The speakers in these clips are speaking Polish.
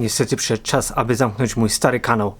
Niestety przyszedł czas, aby zamknąć mój stary kanał.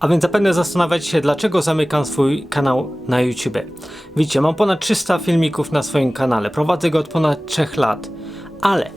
A więc zapewne zastanawiacie się, dlaczego zamykam swój kanał na YouTube. Widzicie, mam ponad 300 filmików na swoim kanale, prowadzę go od ponad 3 lat, ale,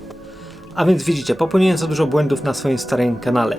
a więc widzicie, popełniłem za dużo błędów na swoim starym kanale.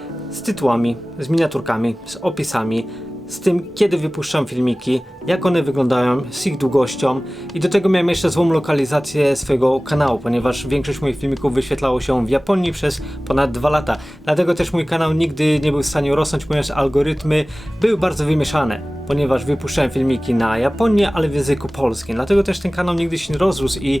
Z tytułami, z miniaturkami, z opisami, z tym, kiedy wypuszczam filmiki, jak one wyglądają, z ich długością i do tego miałem jeszcze złą lokalizację swojego kanału, ponieważ większość moich filmików wyświetlało się w Japonii przez ponad 2 lata. Dlatego też mój kanał nigdy nie był w stanie rosnąć, ponieważ algorytmy były bardzo wymieszane, ponieważ wypuszczałem filmiki na Japonię, ale w języku polskim. Dlatego też ten kanał nigdy się nie rozrósł i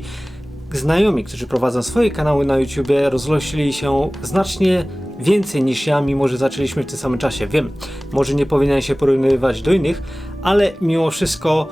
znajomi, którzy prowadzą swoje kanały na YouTube, rozrośli się znacznie więcej niż ja, mimo że zaczęliśmy w tym samym czasie. Wiem, może nie powinienem się porównywać do innych, ale mimo wszystko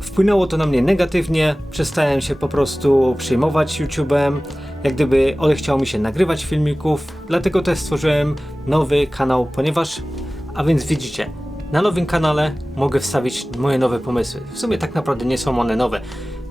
wpłynęło to na mnie negatywnie. Przestałem się po prostu przejmować YouTube'em, jak gdyby odechciało mi się nagrywać filmików, dlatego też stworzyłem nowy kanał, ponieważ, a więc widzicie, na nowym kanale mogę wstawić moje nowe pomysły. W sumie tak naprawdę nie są one nowe.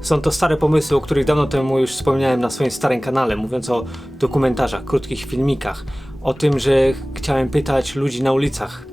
Są to stare pomysły, o których dawno temu już wspomniałem na swoim starym kanale, mówiąc o dokumentarzach, krótkich filmikach, o tym, że chciałem pytać ludzi na ulicach.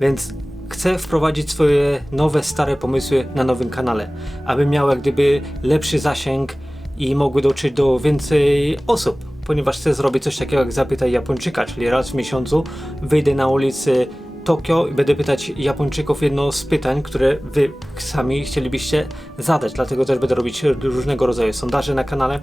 Więc chcę wprowadzić swoje nowe, stare pomysły na nowym kanale, aby miały gdyby lepszy zasięg i mogły dotrzeć do więcej osób, ponieważ chcę zrobić coś takiego jak Zapytaj Japończyka, czyli raz w miesiącu wyjdę na ulicy Tokio i będę pytać Japończyków jedno z pytań, które wy sami chcielibyście zadać. Dlatego też będę robić różnego rodzaju sondaże na kanale,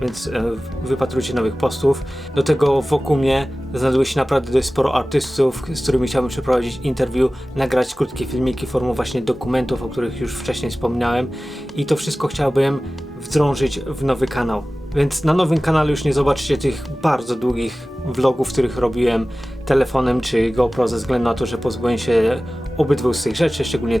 więc e, wypatrujcie nowych postów. Do tego wokół mnie znajduje się naprawdę dość sporo artystów, z którymi chciałbym przeprowadzić interview, nagrać krótkie filmiki formą właśnie dokumentów, o których już wcześniej wspomniałem. I to wszystko chciałbym wdrążyć w nowy kanał. Więc na nowym kanale już nie zobaczycie tych bardzo długich vlogów, których robiłem telefonem czy GoPro ze względu na to, że pozbyłem się obydwu z tych rzeczy, szczególnie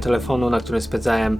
telefonu, na którym spędzałem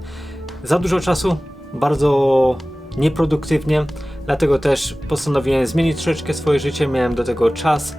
za dużo czasu, bardzo nieproduktywnie, dlatego też postanowiłem zmienić troszeczkę swoje życie, miałem do tego czas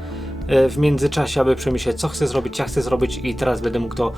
e, w międzyczasie, aby przemyśleć co chcę zrobić, jak chcę zrobić i teraz będę mógł to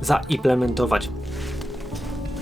zaimplementować.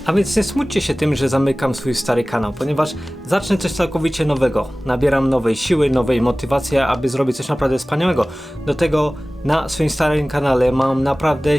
A więc nie smućcie się tym, że zamykam swój stary kanał, ponieważ zacznę coś całkowicie nowego. Nabieram nowej siły, nowej motywacji, aby zrobić coś naprawdę wspaniałego. Do tego na swoim starym kanale mam naprawdę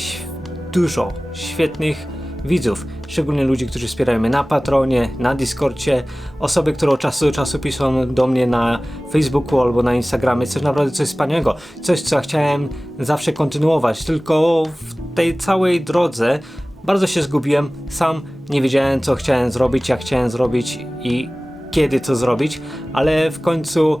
dużo świetnych widzów, szczególnie ludzi, którzy wspierają mnie na Patronie, na Discordzie, osoby, które od czasu do czasu piszą do mnie na Facebooku albo na Instagramie, coś naprawdę coś wspaniałego, coś co ja chciałem zawsze kontynuować, tylko w tej całej drodze bardzo się zgubiłem, sam nie wiedziałem co chciałem zrobić, jak chciałem zrobić i kiedy to zrobić, ale w końcu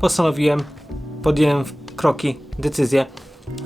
postanowiłem, podjąłem kroki, decyzje,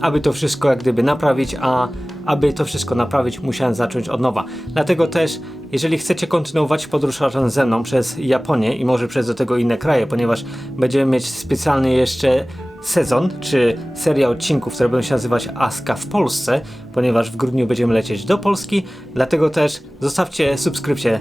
aby to wszystko jak gdyby naprawić, a aby to wszystko naprawić musiałem zacząć od nowa. Dlatego też, jeżeli chcecie kontynuować podróż razem ze mną przez Japonię i może przez do tego inne kraje, ponieważ będziemy mieć specjalny jeszcze sezon, czy seria odcinków, które będą się nazywać Aska w Polsce, ponieważ w grudniu będziemy lecieć do Polski, dlatego też zostawcie subskrypcję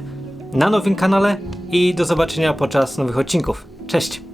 na nowym kanale i do zobaczenia podczas nowych odcinków. Cześć!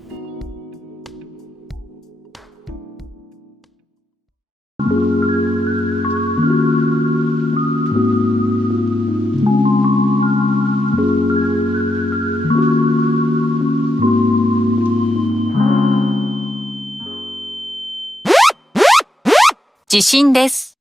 地震です。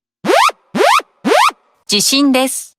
地震です。